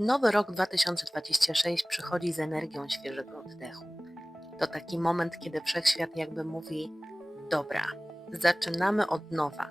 Nowy rok 2026 przychodzi z energią świeżego oddechu. To taki moment, kiedy wszechświat jakby mówi: Dobra, zaczynamy od nowa.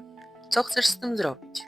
Co chcesz z tym zrobić?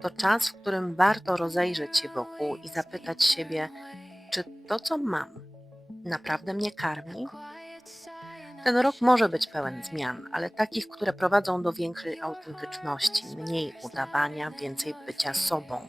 To czas, w którym warto rozejrzeć się wokół i zapytać siebie, czy to, co mam, naprawdę mnie karmi? Ten rok może być pełen zmian, ale takich, które prowadzą do większej autentyczności, mniej udawania, więcej bycia sobą.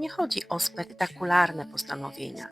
Nie chodzi o spektakularne postanowienia,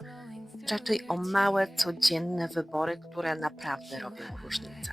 raczej o małe, codzienne wybory, które naprawdę robią różnicę.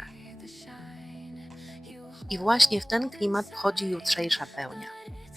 I właśnie w ten klimat wchodzi jutrzejsza pełnia.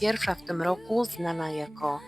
Pierwsza w tym roku znana jako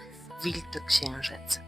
Wilczy Księżyc.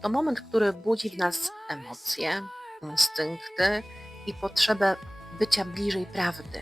To moment, który budzi w nas emocje, instynkty i potrzebę bycia bliżej prawdy.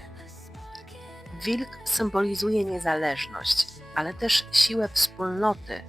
Wilk symbolizuje niezależność, ale też siłę wspólnoty.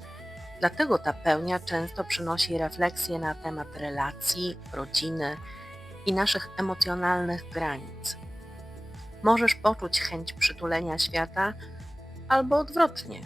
Dlatego ta pełnia często przynosi refleksje na temat relacji, rodziny i naszych emocjonalnych granic. Możesz poczuć chęć przytulenia świata, albo odwrotnie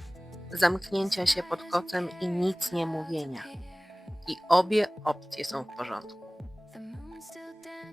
zamknięcia się pod kocem i nic nie mówienia. I obie opcje są w porządku.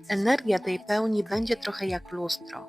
Energia tej pełni będzie trochę jak lustro.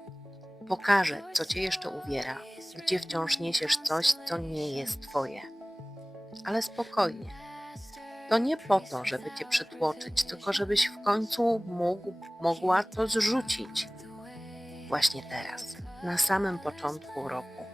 Pokaże, co cię jeszcze uwiera, gdzie wciąż niesiesz coś, co nie jest twoje. Ale spokojnie. To nie po to, żeby cię przytłoczyć, tylko żebyś w końcu mógł, mogła to zrzucić. Właśnie teraz, na samym początku roku.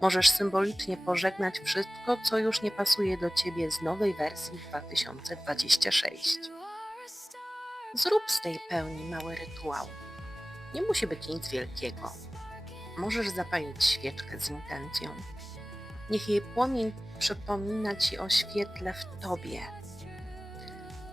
Możesz symbolicznie pożegnać wszystko, co już nie pasuje do ciebie z nowej wersji 2026. Zrób z tej pełni mały rytuał. Nie musi być nic wielkiego. Możesz zapalić świeczkę z intencją. Niech jej płomień przypomina ci o świetle w tobie.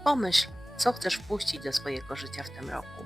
Pomyśl, co chcesz wpuścić do swojego życia w tym roku.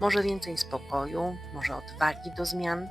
Może więcej spokoju, może odwagi do zmian,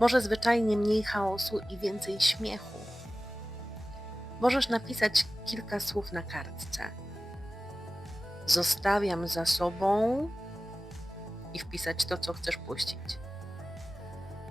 może zwyczajnie mniej chaosu i więcej śmiechu. Możesz napisać kilka słów na kartce. Zostawiam za sobą i wpisać to, co chcesz puścić.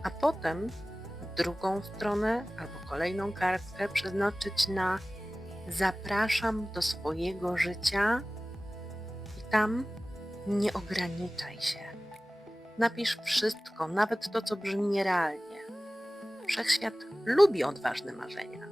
A potem drugą stronę albo kolejną kartkę przeznaczyć na zapraszam do swojego życia i tam nie ograniczaj się. Napisz wszystko, nawet to, co brzmi nierealnie. Wszechświat lubi odważne marzenia.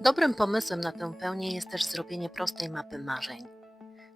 Dobrym pomysłem na tę pełnię jest też zrobienie prostej mapy marzeń.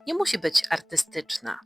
Nie musi być artystyczna.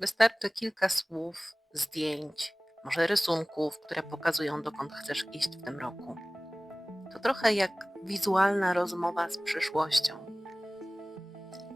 Wystarczy kilka słów, zdjęć, może rysunków, które pokazują, dokąd chcesz iść w tym roku. To trochę jak wizualna rozmowa z przyszłością.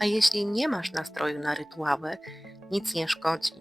A jeśli nie masz nastroju na rytuały, nic nie szkodzi.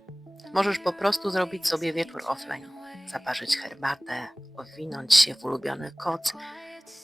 Możesz po prostu zrobić sobie wieczór offline, zaparzyć herbatę, owinąć się w ulubiony koc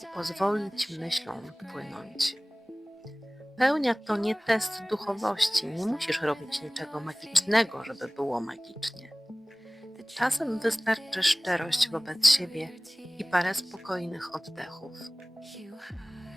i pozwolić myślom płynąć. Pełnia to nie test duchowości, nie musisz robić niczego magicznego, żeby było magicznie. Czasem wystarczy szczerość wobec siebie i parę spokojnych oddechów.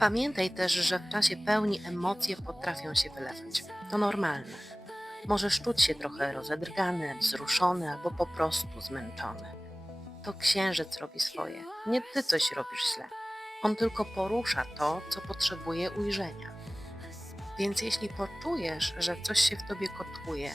Pamiętaj też, że w czasie pełni emocje potrafią się wylewać. To normalne. Możesz czuć się trochę rozedrgany, wzruszony albo po prostu zmęczony. To księżyc robi swoje. Nie ty coś robisz źle. On tylko porusza to, co potrzebuje ujrzenia. Więc jeśli poczujesz, że coś się w tobie kotłuje,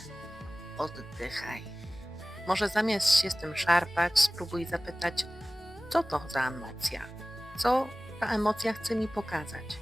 oddychaj. Może zamiast się z tym szarpać, spróbuj zapytać, co to za emocja? Co ta emocja chce mi pokazać?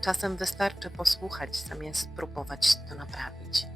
Czasem wystarczy posłuchać, zamiast próbować to naprawić.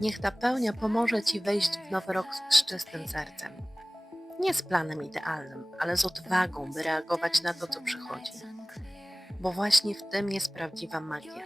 Niech ta pełnia pomoże Ci wejść w nowy rok z czystym sercem. Nie z planem idealnym, ale z odwagą, by reagować na to, co przychodzi. Bo właśnie w tym jest prawdziwa magia.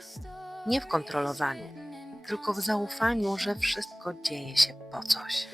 Nie w kontrolowaniu, tylko w zaufaniu, że wszystko dzieje się po coś.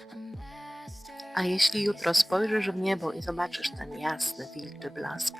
A jeśli jutro spojrzysz w niebo i zobaczysz ten jasny, wilczy blask,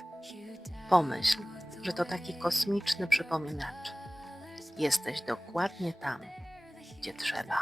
pomyśl, że to taki kosmiczny przypominacz. Jesteś dokładnie tam, gdzie trzeba.